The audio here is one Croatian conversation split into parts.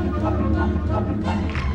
Top and money.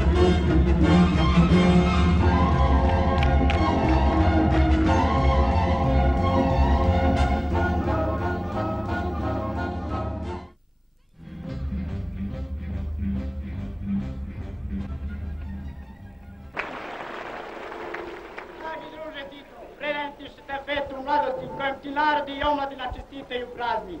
Kojem narodi i omladina čestitaju praznik.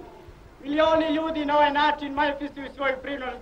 Milioni ljudi na ovaj način manifestuju svoju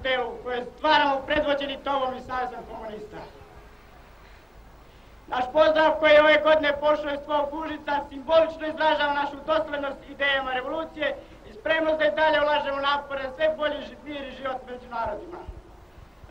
delu koju stvaramo predvođeni tobom i savezom komunista. Naš pozdrav koji je ove godine pošao iz svog Užica simbolično izražava našu doslednost idejama revolucije i spremnost da i dalje ulažemo napore sve bolji mir i život među narodima.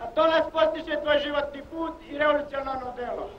A to nas postiče tvoj životni put i revolucionarno delo.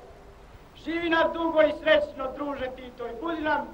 Živi nam dugo i srećno, druže Tito, i budi nam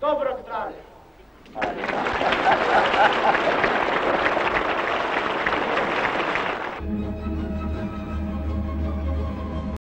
Доброго здравия!